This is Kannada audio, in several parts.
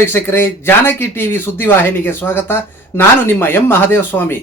ವೀಕ್ಷಕರೇ ಜಾನಕಿ ಟಿವಿ ಸುದ್ದಿವಾಹಿನಿಗೆ ಸ್ವಾಗತ. ನಾನು ನಿಮ್ಮ ಎಂ ಮಹಾದೇವ ಸ್ವಾಮಿ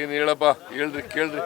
ಏನು ಹೇಳಪ್ಪ ಹೇಳ್ರಿ ಕೇಳ್ರಿ.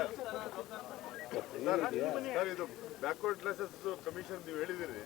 ಇದು ಬ್ಯಾಕ್ವರ್ಡ್ ಕ್ಲಾಸಸ್ ಕಮಿಷನ್ ನೀವು ಹೇಳಿದಿರಿ.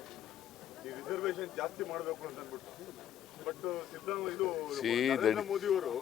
ಈ ರಿಸರ್ವೇಶನ್ ಜಾಸ್ತಿ ಮಾಡಬೇಕು ಅಂತ ಅಂದ್ಬಿಟ್ಟು. ಬಟ್ ಸಿದ್ದರಾಮಯ್ಯ ಇದು See, ನರೇಂದ್ರ that- ಮೋದಿ ಅವರು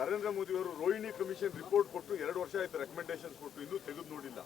ನರೇಂದ್ರ ಮೋದಿ ಅವರು ರೋಹಿಣಿ ಕಮಿಷನ್ ರಿಪೋರ್ಟ್ ಕೊಟ್ಟು ಎರಡು ವರ್ಷ ಆಯ್ತು ರೆಕಮೆಂಡೇಶನ್ಸ್ ಕೊಟ್ಟು ಇನ್ನೂ ತೆಗೆದು ನೋಡಿಲ್ಲ.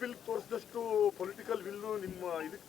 ಬಿಲ್ ಪೊಲಿಟಿಕಲ್ ನಿಮ್ಮ ಇದಕ್ಕೆ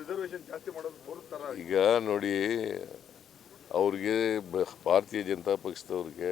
ರಿಸರ್ವೇಶನ್ ಜಾಸ್ತಿ ಮಾಡೋದು ಈಗ ನೋಡಿ, ಅವ್ರಿಗೆ ಭಾರತೀಯ ಜನತಾ ಪಕ್ಷದವ್ರಿಗೆ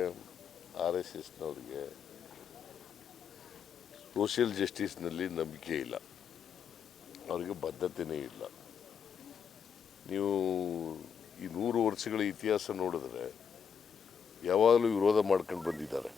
ಆರ್ ಎಸ್ ಎಸ್ನವ್ರಿಗೆ ಸೋಷಿಯಲ್ ಜಸ್ಟಿಸ್ನಲ್ಲಿ ನಂಬಿಕೆ ಇಲ್ಲ. ಅವ್ರಿಗೆ ಬದ್ಧತೆಯೇ ಇಲ್ಲ. ನೀವು ಈ ನೂರು ವರ್ಷಗಳ ಇತಿಹಾಸ ನೋಡಿದ್ರೆ ಯಾವಾಗಲೂ ವಿರೋಧ ಮಾಡ್ಕೊಂಡು ಬಂದಿದ್ದಾರೆ.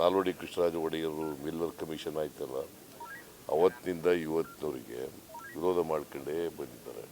ನಾಲ್ವಡಿ ಕೃಷ್ಣರಾಜ ಒಡೆಯರು ಮಿಲ್ಲರ್ ಕಮಿಷನ್ ಆಯ್ತಲ್ಲ ಅವತ್ತಿನಿಂದ ಇವತ್ತಿನವರಿಗೆ ವಿರೋಧ ಮಾಡ್ಕೊಂಡೇ ಬಂದಿದ್ದಾರೆ.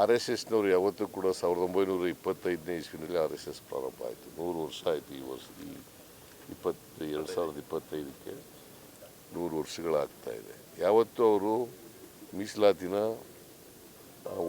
ಆರ್ ಎಸ್ ಎಸ್ನವ್ರು ಯಾವತ್ತೂ ಕೂಡ ಸಾವಿರದ ಒಂಬೈನೂರ ಇಪ್ಪತ್ತೈದನೇ ಇಸ್ವಿನಲ್ಲಿ ಆರ್ ಎಸ್ ಎಸ್ ಪ್ರಾರಂಭ ಆಯಿತು. ನೂರು ವರ್ಷ ಆಯಿತು ಈ ವರ್ಷ ಈ ಇಪ್ಪತ್ತು, ಎರಡು ಸಾವಿರದ ಇಪ್ಪತ್ತೈದಕ್ಕೆ ನೂರು ವರ್ಷಗಳಾಗ್ತಾ ಇದೆ. ಯಾವತ್ತೂ ಅವರು ಮೀಸಲಾತಿನ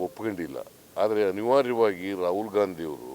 ಒಪ್ಕೊಂಡಿಲ್ಲ. ಆದರೆ ಅನಿವಾರ್ಯವಾಗಿ ರಾಹುಲ್ ಗಾಂಧಿಯವರು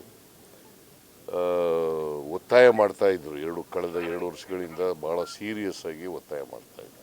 ಒತ್ತಾಯ ಮಾಡ್ತಾ ಇದ್ರು. ಎರಡು ಕಳೆದ ಎರಡು ವರ್ಷಗಳಿಂದ ಭಾಳ ಸೀರಿಯಸ್ ಆಗಿ ಒತ್ತಾಯ ಮಾಡ್ತಾ ಇದ್ರು.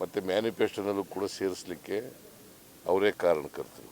ಮತ್ತು ಮ್ಯಾನಿಫೆಸ್ಟೋನಲ್ಲೂ ಕೂಡ ಸೇರಿಸಲಿಕ್ಕೆ ಅವರೇ ಕಾರಣಕರ್ತರು.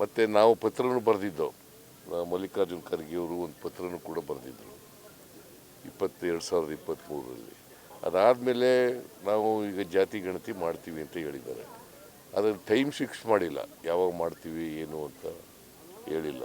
ಮತ್ತು ನಾವು ಪತ್ರನೂ ಬರೆದಿದ್ದೆವು ಮಲ್ಲಿಕಾರ್ಜುನ್ ಖರ್ಗೆ ಅವರು ಒಂದು ಪತ್ರನೂ ಕೂಡ ಬರೆದಿದ್ದರು ಇಪ್ಪತ್ತು ಎರಡು ಸಾವಿರದ ಇಪ್ಪತ್ತ್ಮೂರರಲ್ಲಿ ಅದಾದಮೇಲೆ ನಾವು ಈಗ ಜಾತಿ ಗಣತಿ ಮಾಡ್ತೀವಿ ಅಂತ ಹೇಳಿದ್ದಾರೆ. ಅದರ ಟೈಮ್ ಫಿಕ್ಸ್ ಮಾಡಿಲ್ಲ. ಯಾವಾಗ ಮಾಡ್ತೀವಿ, ಏನು ಅಂತ ಹೇಳಿಲ್ಲ.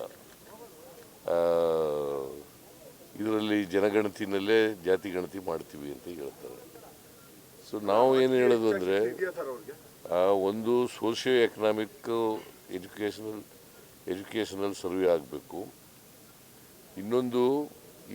ಇದರಲ್ಲಿ ಜನಗಣತಿನಲ್ಲೇ ಜಾತಿ ಗಣತಿ ಮಾಡ್ತೀವಿ ಅಂತ ಹೇಳ್ತಾರೆ. ಸೊ ನಾವು ಏನು ಹೇಳೋದು ಅಂದರೆ ಒಂದು socio economic educational educational survey ಆಗಬೇಕು. ಇನ್ನೊಂದು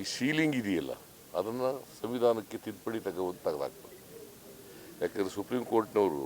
ಈ ಸೀಲಿಂಗ್ ಇದೆಯಲ್ಲ, ಅದನ್ನು ಸಂವಿಧಾನಕ್ಕೆ ತಿದ್ದುಪಡಿ ತಗೊಂಡು ತೆಗೆದಾಕ್ಬೇಕು. ಯಾಕಂದರೆ ಸುಪ್ರೀಂ ಕೋರ್ಟ್ನವರು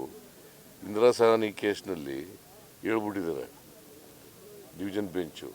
ಇಂದಿರಾ ಸಹಾನಿ ಕೇಸ್ನಲ್ಲಿ ಹೇಳ್ಬಿಟ್ಟಿದ್ದಾರೆ ಡಿವಿಷನ್ ಬೆಂಚು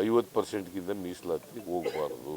ಐವತ್ತು ಪರ್ಸೆಂಟ್ಗಿಂತ ಮೀಸಲಾತಿ ಹೋಗಬಾರ್ದು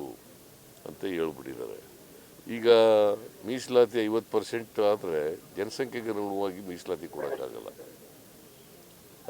ಅಂತ ಹೇಳ್ಬಿಟ್ಟಿದ್ದಾರೆ. ಈಗ ಮೀಸಲಾತಿ ಐವತ್ತು ಪರ್ಸೆಂಟ್ ಆದರೆ ಜನಸಂಖ್ಯೆಗೆ ಅನುಗುಣವಾಗಿ ಮೀಸಲಾತಿ ಕೊಡೋಕ್ಕಾಗಲ್ಲ.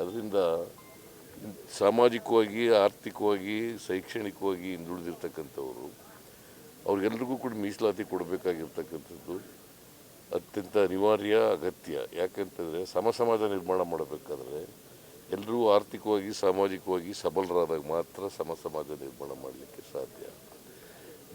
ಅದರಿಂದ ಸಾಮಾಜಿಕವಾಗಿ, ಆರ್ಥಿಕವಾಗಿ, ಶೈಕ್ಷಣಿಕವಾಗಿ ಹಿಂದುಳಿದಿರ್ತಕ್ಕಂಥವರು, ಅವ್ರಿಗೆಲ್ರಿಗೂ ಕೂಡ ಮೀಸಲಾತಿ ಕೊಡಬೇಕಾಗಿರ್ತಕ್ಕಂಥದ್ದು ಅತ್ಯಂತ ಅನಿವಾರ್ಯ, ಅಗತ್ಯ. ಯಾಕಂತಂದರೆ ಸಮ ಸಮಾಜ ನಿರ್ಮಾಣ ಮಾಡಬೇಕಾದ್ರೆ ಎಲ್ಲರೂ ಆರ್ಥಿಕವಾಗಿ, ಸಾಮಾಜಿಕವಾಗಿ ಸಬಲರಾದಾಗ ಮಾತ್ರ ಸಮ ಸಮಾಜ ನಿರ್ಮಾಣ ಮಾಡಲಿಕ್ಕೆ ಸಾಧ್ಯ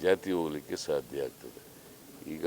ಜಾತಿ ಹೋಗಲಿಕ್ಕೆ ಸಾಧ್ಯ ಆಗ್ತದೆ. ಈಗ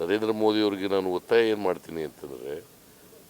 ನರೇಂದ್ರ ಮೋದಿಯವರಿಗೆ ನಾನು ಒತ್ತಾಯ ಏನು ಮಾಡ್ತೀನಿ ಅಂತಂದರೆ,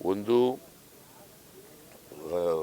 ಒಂದು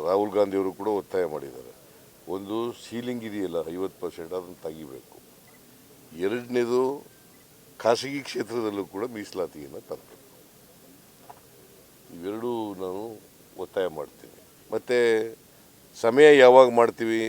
ರಾಹುಲ್ ಗಾಂಧಿಯವರು ಕೂಡ ಒತ್ತಾಯ ಮಾಡಿದ್ದಾರೆ. ಒಂದು ಸೀಲಿಂಗ್ ಇದೆಯಲ್ಲ, ಐವತ್ತು ಪರ್ಸೆಂಟ್ ಅದನ್ನು ತೆಗಿಬೇಕು. ಎರಡನೇದು ಖಾಸಗಿ ಕ್ಷೇತ್ರದಲ್ಲೂ ಕೂಡ ಮೀಸಲಾತಿಯನ್ನು ತರಬೇಕು. ಇವೆರಡೂ ಒತ್ತಾಯ ಮಾಡ್ತೀನಿ ಮತ್ತು ಸಮಯ ಯಾವಾಗ ಮಾಡ್ತೀವಿ?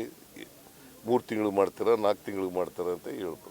ಮೂರು ತಿಂಗಳು ಮಾಡ್ತಾರ? ನಾಲ್ಕು ತಿಂಗಳು ಮಾಡ್ತಾರ ಅಂತ ಹೇಳ್ಬೋದು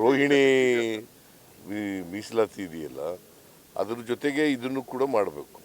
ರೋಹಿಣಿ ಮೀಸಲಾತಿ ಇದೆಯಲ್ಲ ಅದ್ರ ಜೊತೆಗೆ ಇದನ್ನು ಕೂಡ ಮಾಡಬೇಕು.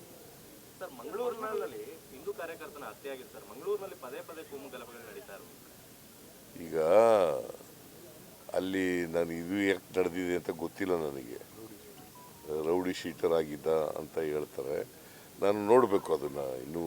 ಈಗ ಅಲ್ಲಿ ನಾನು ಇದು ಯಾಕೆ ನಡೆದಿದೆ ಅಂತ ಗೊತ್ತಿಲ್ಲ ನನಗೆ. ರೌಡಿ ಶೀಟರ್ ಆಗಿದ್ದ ಅಂತ ಹೇಳ್ತಾರೆ. ನಾನು ನೋಡಬೇಕು ಅದನ್ನು. ಇನ್ನೂ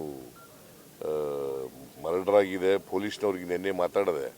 ಮರ್ಡರ್ ಆಗಿದೆ ಪೊಲೀಸ್ನವ್ರಿಗೆ ನಿನ್ನೆ ಮಾತಾಡಿದೆ.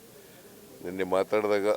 ನಿನ್ನೆ ಮಾತಾಡಿದಾಗ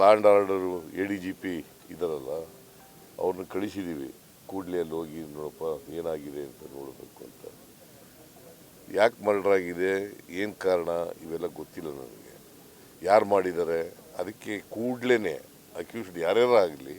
law and order, A D G P ಇದ್ದಾರಲ್ಲ, ಅವ್ರನ್ನ ಕಳಿಸಿದ್ದೀವಿ ಕೂಡಲೇ ಅಲ್ಲಿ ಹೋಗಿ ನೋಡಪ್ಪ, ಏನಾಗಿದೆ ಅಂತ ನೋಡಬೇಕು ಅಂತ. ಯಾಕೆ ಮರ್ಡರ್ ಆಗಿದೆ ಏನು ಕಾರಣ? ಇವೆಲ್ಲ ಗೊತ್ತಿಲ್ಲ ನನಗೆ. ಯಾರು ಮಾಡಿದ್ದಾರೆ? ಅದಕ್ಕೆ ಕೂಡಲೇ ಅಕ್ಯೂಸ್ಡ್ ಯಾರ್ಯಾರು ಆಗಲಿ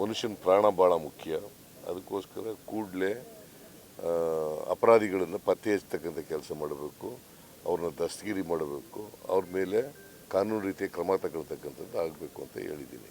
ಮನುಷ್ಯನ ಪ್ರಾಣ ಭಾಳ ಮುಖ್ಯ. ಅದಕ್ಕೋಸ್ಕರ ಕೂಡಲೇ ಅಪರಾಧಿಗಳನ್ನು ಪತ್ತೆ ಹಚ್ಚತಕ್ಕಂಥ ಕೆಲಸ ಮಾಡಬೇಕು. ಅವ್ರನ್ನ ದಸ್ತಗಿರಿ ಮಾಡಬೇಕು. ಅವ್ರ ಮೇಲೆ ಕಾನೂನು ರೀತಿಯ ಕ್ರಮ ತಗೊಳ್ತಕ್ಕಂಥದ್ದು ಆಗಬೇಕು ಅಂತ ಹೇಳಿದ್ದೀನಿ.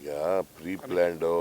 ಈಗ ಪ್ರೀ ಪ್ಲ್ಯಾಂಡೋ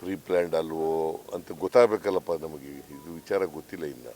ಪ್ರೀ ಪ್ಲ್ಯಾಂಡ್ ಅಲ್ವೋ ಅಂತ ಗೊತ್ತಾಗಬೇಕಲ್ಲಪ್ಪ ನಮಗೆ. ಇದು ವಿಚಾರ ಗೊತ್ತಿಲ್ಲ ಇನ್ನು.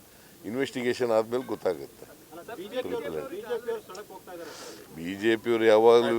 ಇನ್ವೆಸ್ಟಿಗೇಷನ್ ಆದಮೇಲೆ ಗೊತ್ತಾಗುತ್ತೆ. ಬಿ ಜೆ ಪಿಯವರು ಯಾವಾಗಲೂ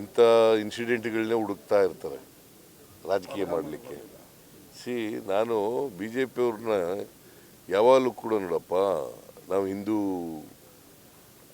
ಇಂಥ ಇನ್ಸಿಡೆಂಟ್ಗಳನ್ನೇ ಹುಡುಕ್ತಾ ಇರ್ತಾರೆ ರಾಜಕೀಯ ಮಾಡಲಿಕ್ಕೆ. ಸಿ ನಾನು ಬಿ ಜೆ ಪಿಯವ್ರನ್ನ ಯಾವಾಗಲೂ ಕೂಡ ನೋಡಪ್ಪ ನಾವು ಹಿಂದೂ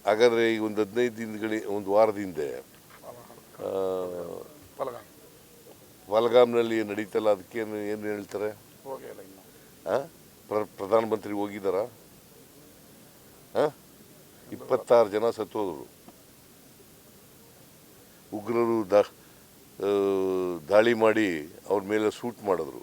ಹಾಗಾದರೆ ಈಗ ಒಂದು ಹದಿನೈದು ದಿನಗಳಿ ಒಂದು ವಾರದ ಹಿಂದೆ ಬಲಗಾಮ್ನಲ್ಲಿ ನಡೀತಲ್ಲ ಅದಕ್ಕೇನು ಏನು ಹೇಳ್ತಾರೆ? ಪ್ರಧಾನಮಂತ್ರಿ ಹೋಗಿದ್ದಾರಾ? ಇಪ್ಪತ್ತಾರು ಜನ ಸತ್ತೋದ್ರು ಉಗ್ರರು ದಾ ದಾಳಿ ಮಾಡಿ ಅವ್ರ ಮೇಲೆ ಸೂಟ್ ಮಾಡಿದ್ರು.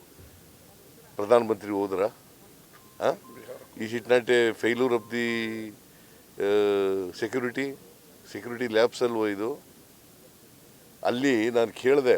ಪ್ರಧಾನಮಂತ್ರಿ ಹೋದ್ರ? ಈ it not a failure of the security security ಲ್ಯಾಬ್ಸಲ್ಲಿ ಒಯ್ದು ಅಲ್ಲಿ ನಾನು ಕೇಳಿದೆ,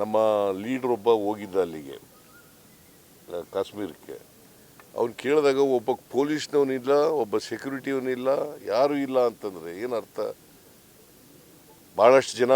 ನಮ್ಮ ಲೀಡ್ರೊಬ್ಬ ಹೋಗಿದ್ದ ಅಲ್ಲಿಗೆ ಕಾಶ್ಮೀರಕ್ಕೆ. ಅವ್ನು ಕೇಳಿದಾಗ ಒಬ್ಬ ಪೊಲೀಸ್ನವನಿಲ್ಲ ಒಬ್ಬ ಸೆಕ್ಯೂರಿಟಿಯವನಿಲ್ಲ ಯಾರೂ ಇಲ್ಲ ಅಂತಂದರೆ ಏನು ಅರ್ಥ? ಭಾಳಷ್ಟು ಜನ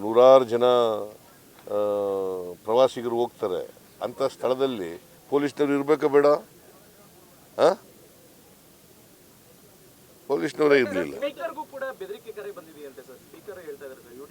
ನೂರಾರು ಜನ ಪ್ರವಾಸಿಗರು ಹೋಗ್ತಾರೆ. ಅಂಥ ಸ್ಥಳದಲ್ಲಿ ಪೊಲೀಸ್ನವ್ರು ಇರಬೇಕಾ ಬೇಡ? ಆ? ಪೊಲೀಸ್ನವರೇ ಇರಲಿಲ್ಲ. ಯು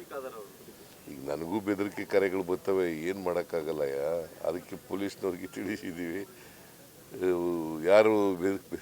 ಈಗ ನನಗೂ ಬೆದರಿಕೆ ಕರೆಗಳು ಬರ್ತವೆ ಏನು ಮಾಡೋಕ್ಕಾಗಲ್ಲಯ್ಯ ಅದಕ್ಕೆ ಪೊಲೀಸ್ನವ್ರಿಗೆ ತಿಳಿಸಿದ್ದೀವಿ ಯಾರು ಬೆದ-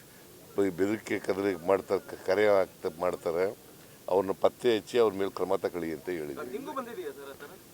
ಬೆದರಿಕೆ ಕದರೆ ಮಾಡ್ತಾರೆ ಕರೆ ಆಗ್ತಾ ಮಾಡ್ತಾರೆ ಅವ್ರನ್ನ ಪತ್ತೆ ಹಚ್ಚಿ ಅವ್ರ ಮೇಲೆ ಕ್ರಮ ತಗೊಳ್ಳಿ ಅಂತ ಹೇಳಿದ್ವಿ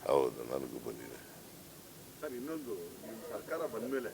ಹೌದು ನನಗೂ ಬಂದಿದೆ. ಸರ್ ಇನ್ನೊಂದು ಸರ್ಕಾರ ಬಂದ ಮೇಲೆ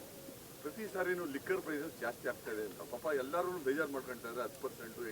ಪ್ರತಿ ಸಾರಿನೂ ಲಿಕ್ಕರ್ ಪ್ರೈಸಸ್ ಜಾಸ್ತಿ ಆಗ್ತಾ ಇದೆ ಅಂತ. ಪಾಪ ಎಲ್ಲರೂ ಬೇಜಾರು ಮಾಡ್ಕೊಂತಾರೆ ಹತ್ತು ಪರ್ಸೆಂಟು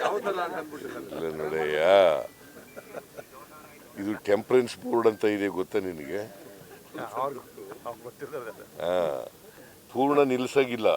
ಯಾವ ಥರ ಇಲ್ಲ ನೋಡಯ್ಯ ಇದು ಟೆಂಪರೆನ್ಸ್ ಬೋರ್ಡ್ ಅಂತ ಇದೆ ಗೊತ್ತಾ ನಿನಗೆ? ಪೂರ್ಣ ನಿಲ್ಸಾಗಿಲ್ಲ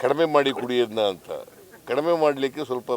ಕಡಿಮೆ ಮಾಡಿ ಕುಡಿಯೋದನ್ನ ಅಂತ. ಕಡಿಮೆ ಮಾಡಲಿಕ್ಕೆ ಸ್ವಲ್ಪ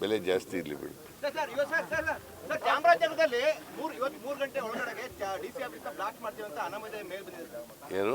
ಬೆಲೆ ಜಾಸ್ತಿ ಇರಲಿ ಬಿಡಿ. ಸರ್ ಸರ್ ಇವತ್ತು ಸರ್ ಸರ್ ಸರ್ ಸರ್ ಚಾಮರಾಜನಗರದಲ್ಲಿ ಮೂರು ಇವತ್ತು ಗಂಟೆ ಒಳಗಡೆಗೆ ಡಿ ಸಿ ಆಫೀಸ್ನ ಬ್ಲಾಸ್ಟ್ ಮಾಡ್ತೀವಿ ಅಂತ ಅನಾಮಧೇಯ ಮೇಲ್ ಬಂದಿದೆ ಸರ್. ಏನು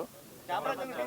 ಚಾಮರಾಜನಗರ